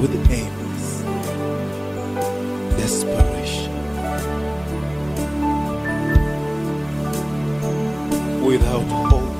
with aimless desperation. Without hope,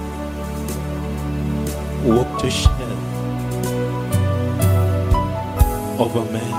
walk the shell of a man.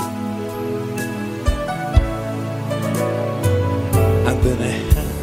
And then a hand.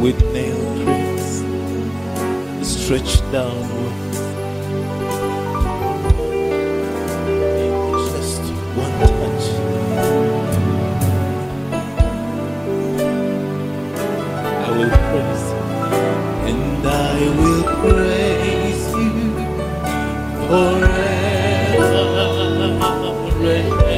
With nail prints stretched downward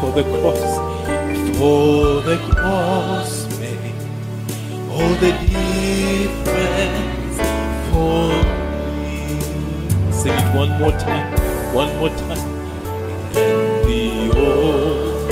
For the cross, for the cross made all the difference for me. Sing it one more time, one more time. And the old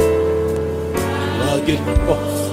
rugged cross,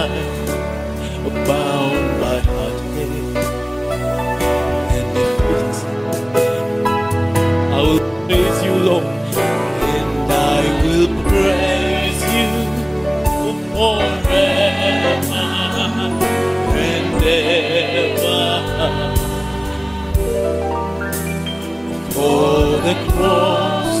the cross,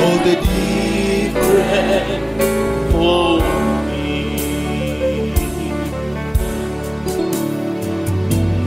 all the different for me.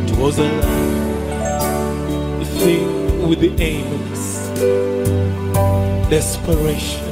It was a life filled with the aimless desperation,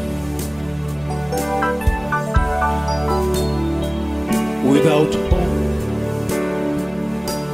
without hope,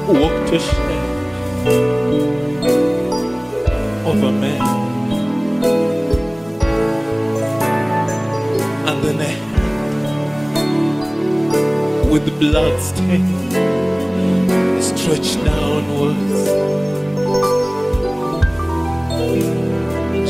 walked a shell a and then a with the blood stain stretched downwards.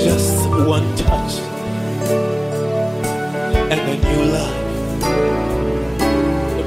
Just one touch and a new life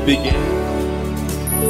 begin.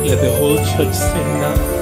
Let the whole church sing now.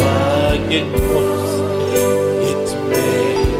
Rugged cross it made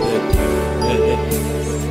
difference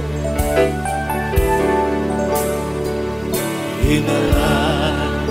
in life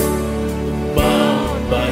bound by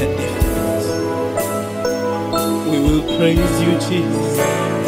and defeat. We will praise you, Jesus,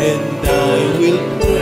and I will praise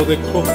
For the cross,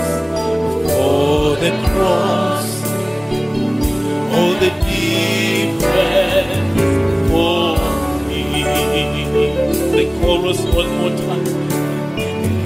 for the cross, all the difference for me. The chorus one more time.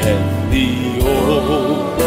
And the old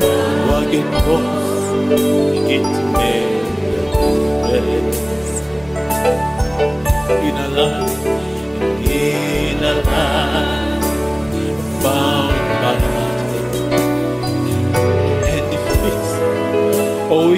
oh, rugged cross, it made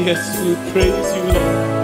yes, we praise you, Lord,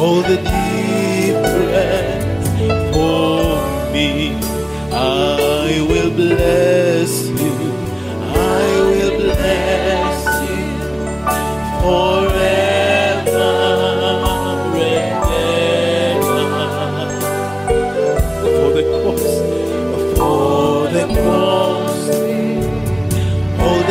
all the difference